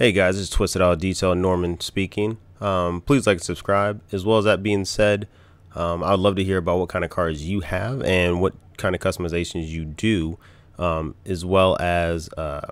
Hey guys, it's Twisted Auto Detail Norman speaking. Um, please like and subscribe. As well as that being said, um, I would love to hear about what kind of cars you have and what kind of customizations you do, um, as well as uh,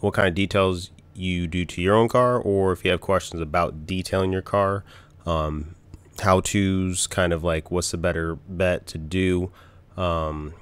what kind of details you do to your own car, or if you have questions about detailing your car, um, how to's, kind of like what's the better bet to do. Um,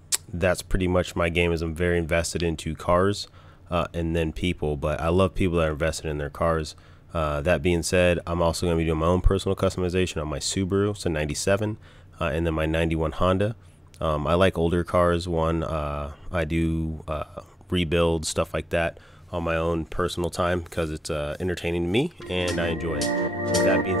that's pretty much my game. Is I'm very invested into cars uh, and then people. But I love people that are invested in their cars. Uh, that being said, I'm also going to be doing my own personal customization on my Subaru, so 97, uh, and then my 91 Honda. Um, I like older cars. One, uh, I do uh, rebuild stuff like that on my own personal time because it's uh, entertaining to me and I enjoy it. With that being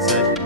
said.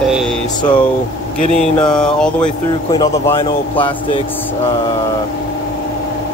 Hey, so getting uh, all the way through, clean all the vinyl, plastics. Uh,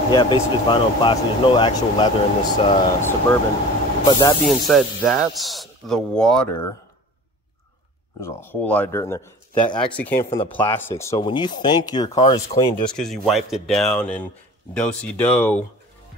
yeah, basically just vinyl and plastic. There's no actual leather in this uh, Suburban. But that being said, that's the water. There's a whole lot of dirt in there. That actually came from the plastic. So when you think your car is clean just because you wiped it down and do-si-do,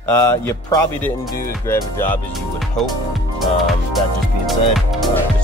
uh, you probably didn't do as great of a job as you would hope. Um, that just being said, uh,